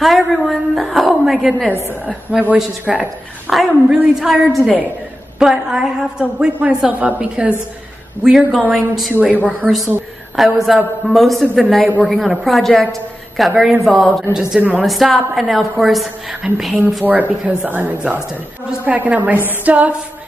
Hi everyone. Oh my goodness, my voice is cracked. I am really tired today, but I have to wake myself up because we are going to a rehearsal. I was up most of the night working on a project, got very involved and just didn't want to stop. And now of course I'm paying for it because I'm exhausted. I'm just packing up my stuff.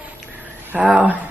How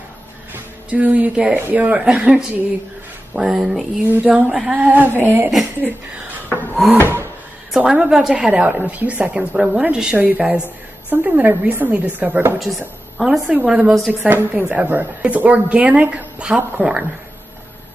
do you get your energy when you don't have it? So I'm about to head out in a few seconds, but I wanted to show you guys something that I recently discovered, which is honestly one of the most exciting things ever. It's organic popcorn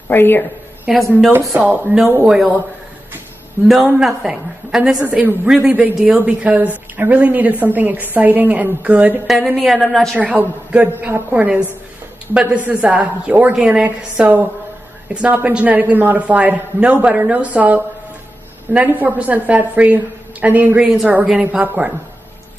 right here. It has no salt, no oil, no nothing. And this is a really big deal because I really needed something exciting and good. And in the end, I'm not sure how good popcorn is, but this is uh, organic, so it's not been genetically modified, no butter, no salt, 94% fat free, and the ingredients are organic popcorn.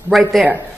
Right there.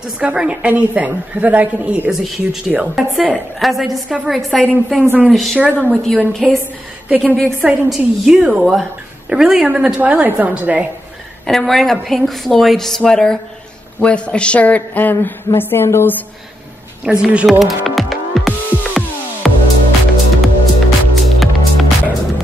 Discovering anything that I can eat is a huge deal. That's it. As I discover exciting things, I'm gonna share them with you in case they can be exciting to you. I really am in the twilight zone today. And I'm wearing a Pink Floyd sweater with a shirt and my sandals as usual.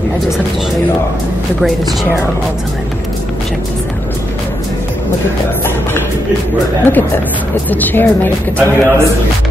I just have to show you the greatest chair of all time. Check this out. Look at this. Look at this. It's a chair made of guitars.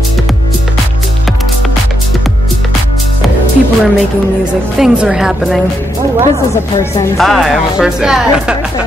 People are making music. Things are happening. Oh, this is a person. Hi, I'm a person.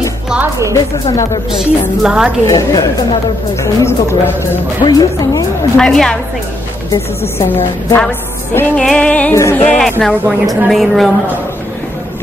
She's vlogging. This is another person. She's vlogging. This is another person. Musical director. Were you singing? Or I, yeah, I was singing. This is a singer. I was singing. Yeah. Now we're going into the main room.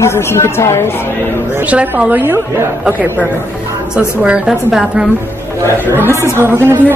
These are some guitars. Should I follow you? Yeah. Okay, perfect. So it's where that's a bathroom, and this is where we're gonna be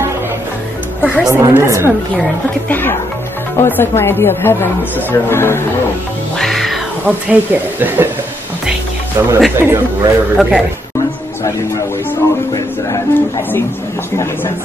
rehearsing in this room here. Look at that. Oh, it's like my idea of heaven. This is your home room. Wow, I'll take it. I'll take it. So I'm gonna pick you up right over Okay. here. so I didn't want to waste all the credits that I had. I see. Just that makes sense.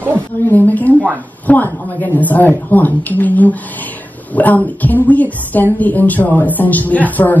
Cool. Tell your name again? Juan. Juan. Oh my goodness. All right, Juan. Um, can we extend the intro essentially yeah. for?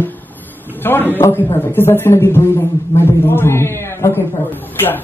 Totally. Okay, perfect. Because that's going to be breathing, my breathing oh, time. Yeah, yeah, okay, perfect. Yeah.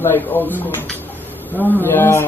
Like old school. Mm. Yeah.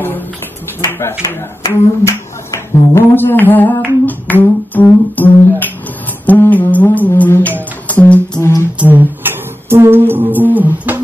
Mm-hmm. Mm-hmm. yeah. Mm. Mm. Mm, mm.